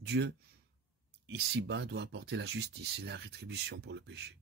Dieu, ici-bas, doit apporter la justice et la rétribution pour le péché.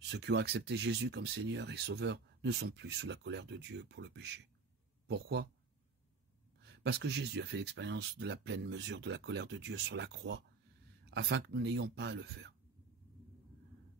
Ceux qui ont accepté Jésus comme Seigneur et Sauveur ne sont plus sous la colère de Dieu pour le péché. Pourquoi? Parce que Jésus a fait l'expérience de la pleine mesure de la colère de Dieu sur la croix, afin que nous n'ayons pas à le faire.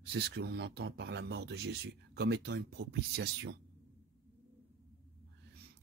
C'est ce que l'on entend par la mort de Jésus, comme étant une propitiation.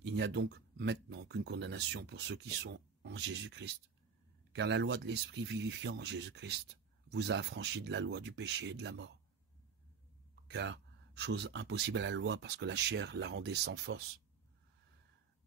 Il n'y a donc maintenant qu'une condamnation pour ceux qui sont en Jésus-Christ, car la loi de l'Esprit vivifiant en Jésus-Christ vous a affranchi de la loi du péché et de la mort car chose impossible à la loi parce que la chair la rendait sans force.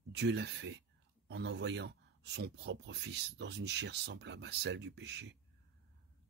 Dieu l'a fait en envoyant son propre Fils dans une chair semblable à celle du péché,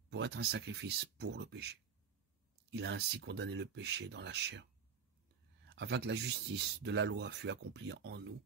pour être un sacrifice pour le péché. Il a ainsi condamné le péché dans la chair, afin que la justice de la loi fût accomplie en nous,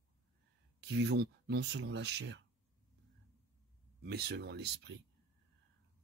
qui vivons non selon la chair, mais selon l'esprit.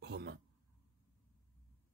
Romains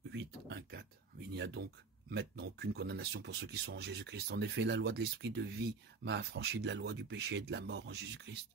8, 1, 4. Il n'y a donc Maintenant, aucune condamnation pour ceux qui sont en Jésus-Christ. En effet, la loi de l'esprit de vie m'a affranchi de la loi du péché et de la mort en Jésus-Christ.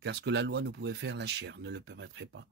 Car ce que la loi ne pouvait faire, la chair ne le permettrait pas.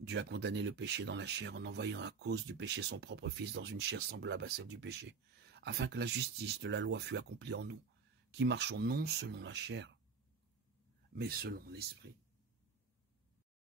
Dieu a condamné le péché dans la chair en envoyant à cause du péché son propre Fils dans une chair semblable à celle du péché, afin que la justice de la loi fût accomplie en nous, qui marchons non selon la chair, mais selon l'esprit.